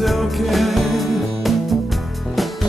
that's okay.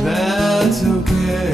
That's okay.